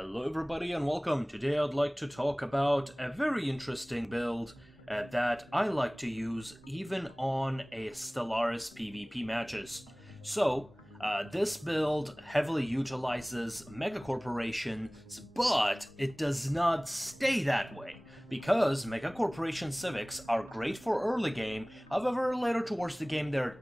Hello everybody and welcome. Today I'd like to talk about a very interesting build uh, that I like to use even on a Stellaris PvP matches. So, uh, this build heavily utilizes megacorporations, but it does not stay that way. Because megacorporation civics are great for early game, however later towards the game they're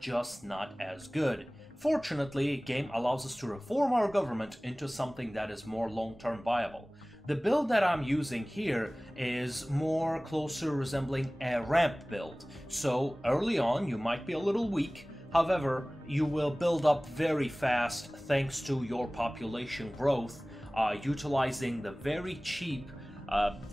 just not as good. Fortunately, game allows us to reform our government into something that is more long-term viable. The build that I'm using here is more closer resembling a ramp build. So early on you might be a little weak, however you will build up very fast thanks to your population growth, uh, utilizing the very cheap uh,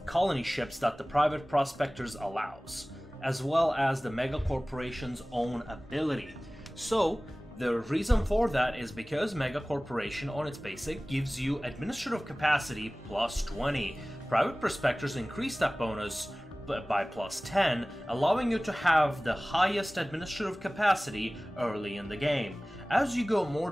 colony ships that the private prospectors allows, as well as the mega corporation's own ability. So the reason for that is because Mega Corporation on its basic gives you administrative capacity plus 20. Private Prospectors increase that bonus by plus 10, allowing you to have the highest administrative capacity early in the game. As you go more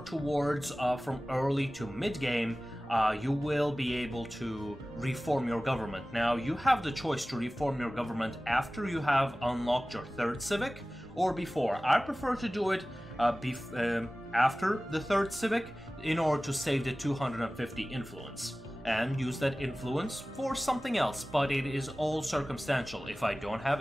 towards uh, from early to mid-game, uh, you will be able to reform your government. Now, you have the choice to reform your government after you have unlocked your third civic or before. I prefer to do it uh, um, after the third civic in order to save the 250 influence and use that influence for something else, but it is all circumstantial. If I don't have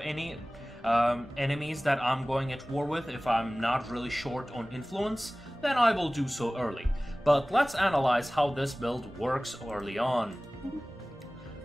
any um, enemies that I'm going at war with, if I'm not really short on influence, then I will do so early. But let's analyze how this build works early on.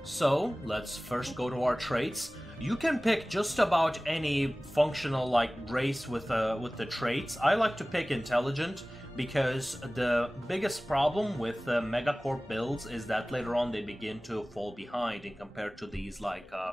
So, let's first go to our traits. You can pick just about any functional like race with uh, with the traits. I like to pick intelligent because the biggest problem with uh, megacorp builds is that later on they begin to fall behind in compared to these like uh,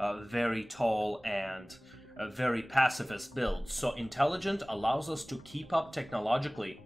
uh, very tall and uh, very pacifist builds. So intelligent allows us to keep up technologically.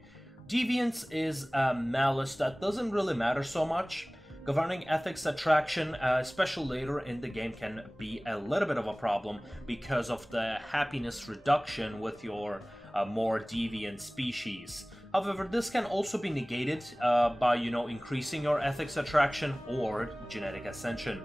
Deviance is a malice that doesn't really matter so much. Governing ethics attraction, uh, especially later in the game, can be a little bit of a problem because of the happiness reduction with your uh, more deviant species. However, this can also be negated uh, by, you know, increasing your ethics attraction or genetic ascension.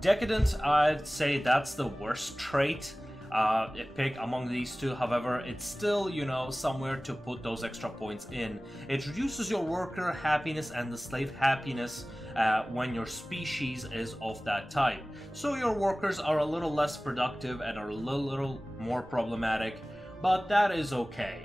Decadent, I'd say that's the worst trait uh, pick among these two. However, it's still, you know, somewhere to put those extra points in. It reduces your worker happiness and the slave happiness uh, when your species is of that type. So your workers are a little less productive and are a little, little more problematic, but that is okay.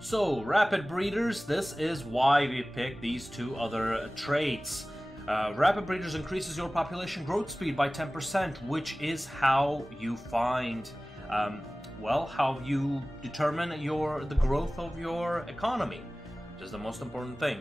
So, rapid breeders, this is why we pick these two other traits. Uh, rapid breeders increases your population growth speed by 10%, which is how you find, um, well, how you determine your the growth of your economy, which is the most important thing.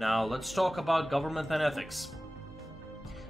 Now, let's talk about government and ethics.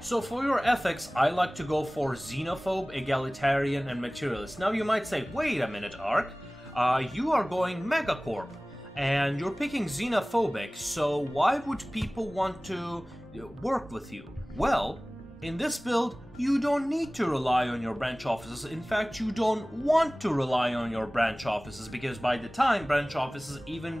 So for your ethics, I like to go for xenophobe, egalitarian, and materialist. Now you might say, wait a minute, Ark, uh, you are going megacorp, and you're picking xenophobic, so why would people want to work with you? Well, in this build, you don't need to rely on your branch offices. In fact, you don't want to rely on your branch offices because by the time branch offices even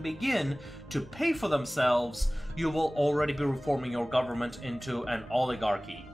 begin to pay for themselves, you will already be reforming your government into an oligarchy.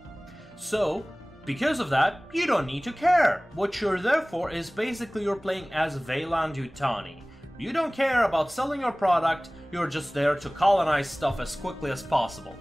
So, because of that, you don't need to care. What you're there for is basically you're playing as Weyland-Yutani. You don't care about selling your product, you're just there to colonize stuff as quickly as possible.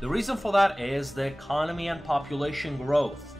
The reason for that is the economy and population growth.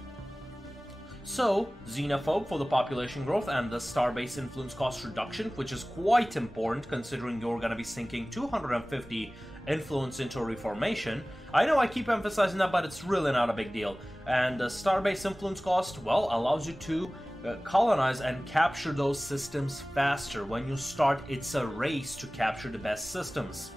So, Xenophobe for the population growth and the Starbase influence cost reduction, which is quite important considering you're going to be sinking 250 influence into reformation. I know I keep emphasizing that, but it's really not a big deal. And the Starbase influence cost, well, allows you to uh, colonize and capture those systems faster. When you start, it's a race to capture the best systems.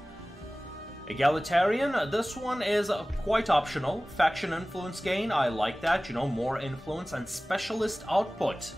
Egalitarian, this one is quite optional. Faction influence gain, I like that, you know, more influence, and specialist output.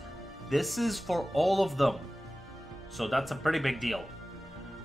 This is for all of them. So that's a pretty big deal.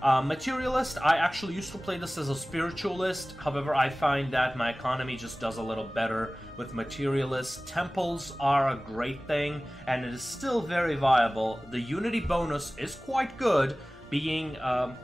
Uh, materialist, I actually used to play this as a spiritualist, however I find that my economy just does a little better with materialist. Temples are a great thing, and it is still very viable. The unity bonus is quite good, being um,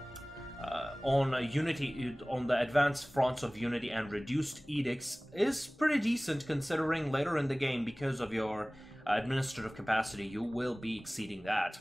uh, on Unity, on the advanced fronts of Unity and reduced edicts is pretty decent considering later in the game, because of your administrative capacity, you will be exceeding that.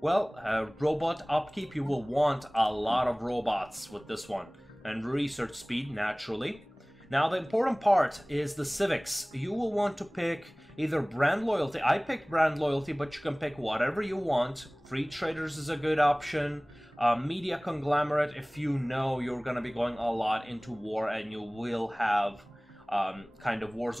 Well, uh, robot upkeep, you will want a lot of robots with this one. And research speed, naturally. Now, the important part is the civics. You will want to pick either brand loyalty. I picked brand loyalty, but you can pick whatever you want. Free traders is a good option. Uh, media conglomerate, if you know you're going to be going a lot into war and you will have um, kind of wars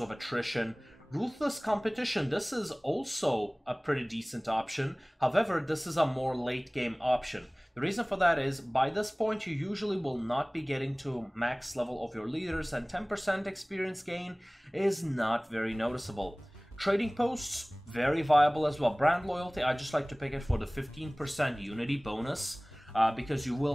of attrition. Ruthless Competition, this is also a pretty decent option. However, this is a more late game option. The reason for that is, by this point you usually will not be getting to max level of your leaders and 10% experience gain is not very noticeable. Trading posts, very viable as well. Brand loyalty, I just like to pick it for the 15% unity bonus uh, because you will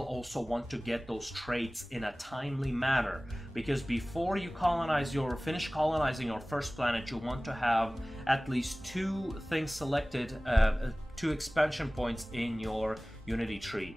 also want to get those traits in a timely manner. Because before you colonize your, finish colonizing your first planet, you want to have at least two things selected, uh, two expansion points in your Unity tree.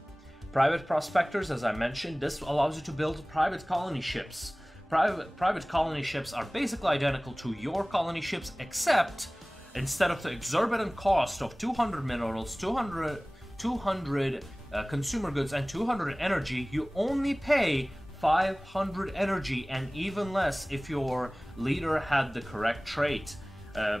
Private prospectors, as I mentioned, this allows you to build private colony ships. Private, private colony ships are basically identical to your colony ships, except instead of the exorbitant cost of 200 minerals, 200, 200 uh, consumer goods and 200 energy, you only pay 500 energy and even less if your leader had the correct trait. Uh,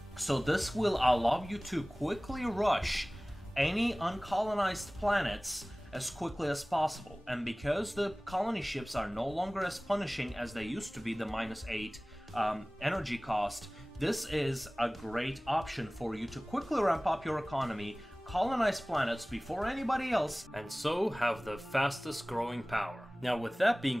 so this will allow you to quickly rush any uncolonized planets as quickly as possible. And because the colony ships are no longer as punishing as they used to be, the minus 8 um, energy cost, this is a great option for you to quickly ramp up your economy colonize planets before anybody else, and so have the fastest growing power. Now with that being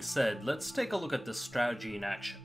said, let's take a look at this strategy in action.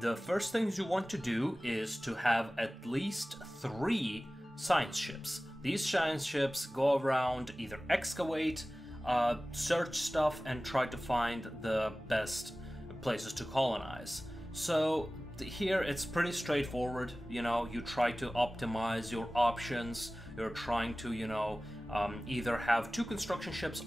The first things you want to do is to have at least three science ships. These science ships go around, either excavate, uh, search stuff, and try to find the best places to colonize. So here it's pretty straightforward, you know, you try to optimize your options, you're trying to, you know, um, either have two construction ships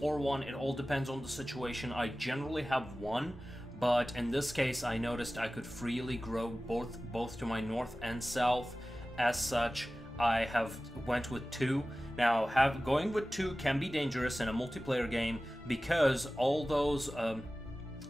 or one. It all depends on the situation. I generally have one, but in this case, I noticed I could freely grow both both to my north and south. As such, I have went with two. Now, have going with two can be dangerous in a multiplayer game because all those um,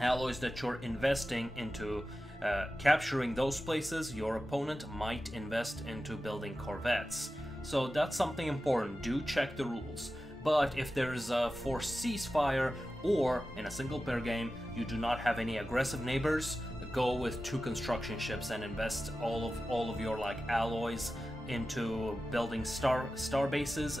alloys that you're investing into uh, capturing those places, your opponent might invest into building corvettes. So that's something important, do check the rules. But if there's a forced ceasefire or in a single player game you do not have any aggressive neighbors, go with two construction ships and invest all of all of your like alloys into building star star bases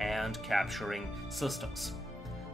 and capturing systems.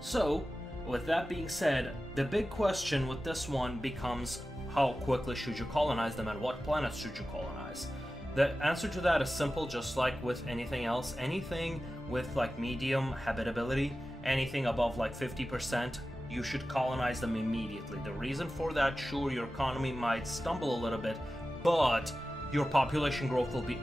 So, with that being said, the big question with this one becomes how quickly should you colonize them and what planets should you colonize? The answer to that is simple, just like with anything else. Anything with like medium habitability, anything above like 50%, you should colonize them immediately. The reason for that, sure, your economy might stumble a little bit, but your population growth will be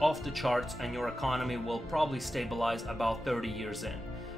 off the charts and your economy will probably stabilize about 30 years in.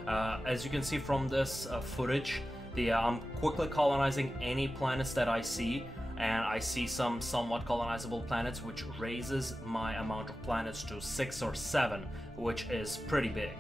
Uh, as you can see from this uh, footage, the, uh, I'm quickly colonizing any planets that I see and I see some somewhat colonizable planets, which raises my amount of planets to 6 or 7, which is pretty big.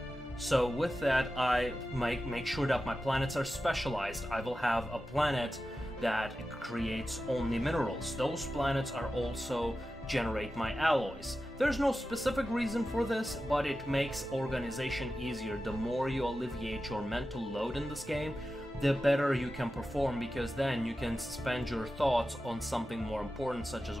So with that, I make, make sure that my planets are specialized. I will have a planet that creates only minerals. Those planets are also generate my alloys. There's no specific reason for this, but it makes organization easier. The more you alleviate your mental load in this game, the better you can perform because then you can spend your thoughts on something more important such as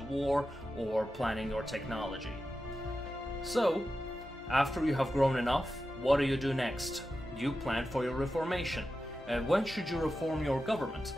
war or planning your technology. So, after you have grown enough, what do you do next? You plan for your reformation. And when should you reform your government?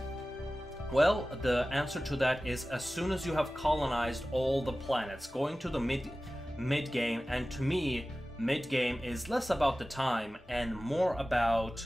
Well, the answer to that is as soon as you have colonized all the planets, going to the mid mid game, and to me, mid game is less about the time and more about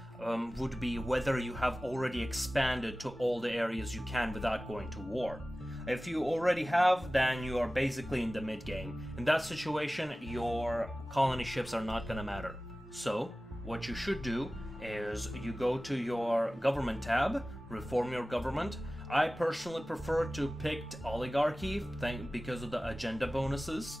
um, would be whether you have already expanded to all the areas you can without going to war. If you already have, then you are basically in the mid game. In that situation, your colony ships are not gonna matter. So, what you should do is you go to your government tab, reform your government. I personally prefer to pick oligarchy thank, because of the agenda bonuses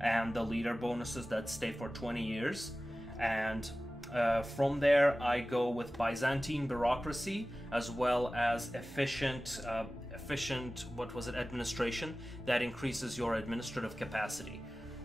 and the leader bonuses that stay for 20 years. And uh, from there, I go with Byzantine bureaucracy as well as efficient, uh, efficient what was it, administration that increases your administrative capacity.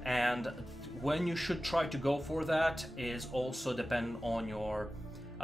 And when you should try to go for that is also depend on your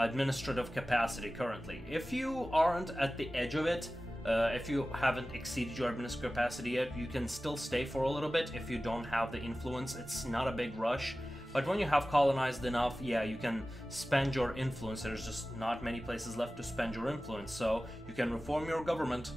administrative capacity currently. If you aren't at the edge of it, uh, if you haven't exceeded your administrative capacity yet, you can still stay for a little bit if you don't have the influence. It's not a big rush. But when you have colonized enough, yeah, you can spend your influence. There's just not many places left to spend your influence. So you can reform your government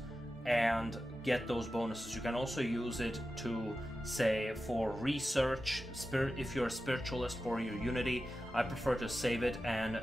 and get those bonuses. You can also use it to say for research, spirit if you're a spiritualist for your unity, I prefer to save it and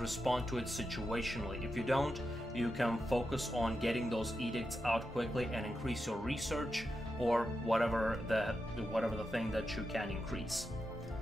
respond to it situationally. If you don't, you can focus on getting those edicts out quickly and increase your research or whatever the whatever the thing that you can increase.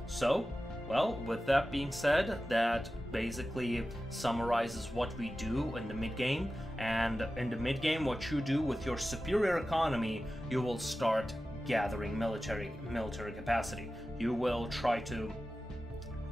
So, well, with that being said, that basically summarizes what we do in the mid game. And in the mid game, what you do with your superior economy, you will start gathering military military capacity. You will try to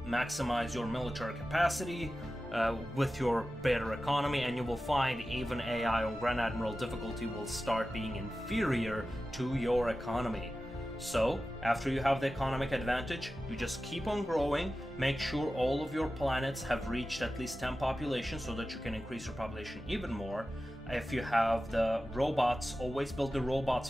maximize your military capacity uh, with your better economy, and you will find even AI on Grand Admiral difficulty will start being inferior to your economy. So, after you have the economic advantage, you just keep on growing, make sure all of your planets have reached at least 10 population so that you can increase your population even more. If you have the robots, always build the robots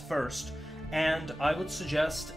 first, and I would suggest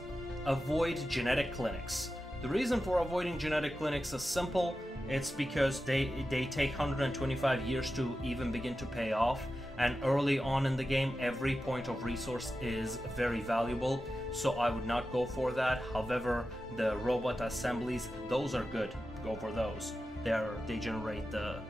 avoid genetic clinics. The reason for avoiding genetic clinics is simple. It's because they they take 125 years to even begin to pay off, and early on in the game, every point of resource is very valuable. So I would not go for that. However, the robot assemblies, those are good. Go for those. They're they generate the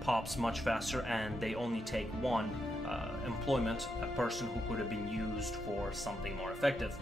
pops much faster, and they only take one uh, employment, a person who could have been used for something more effective.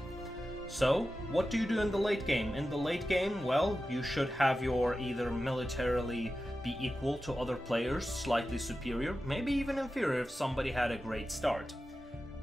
So, what do you do in the late game? In the late game, well, you should have your either militarily be equal to other players, slightly superior, maybe even inferior if somebody had a great start.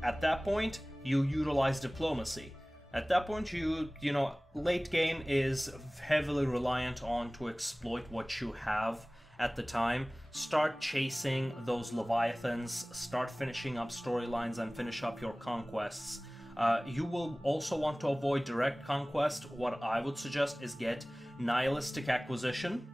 At that point, you utilize diplomacy. At that point, you, you know, late game is heavily reliant on to exploit what you have at the time. Start chasing those leviathans, start finishing up storylines and finish up your conquests uh, you will also want to avoid direct conquest. What I would suggest is get nihilistic acquisition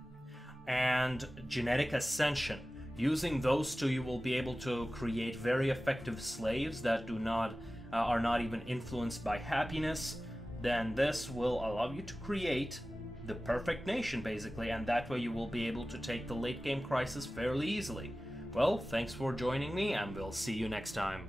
and genetic ascension. Using those two, you will be able to create very effective slaves that do not uh, are not even influenced by happiness. Then this will allow you to create the perfect nation, basically, and that way you will be able to take the late game crisis fairly easily. Well, thanks for joining me, and we'll see you next time.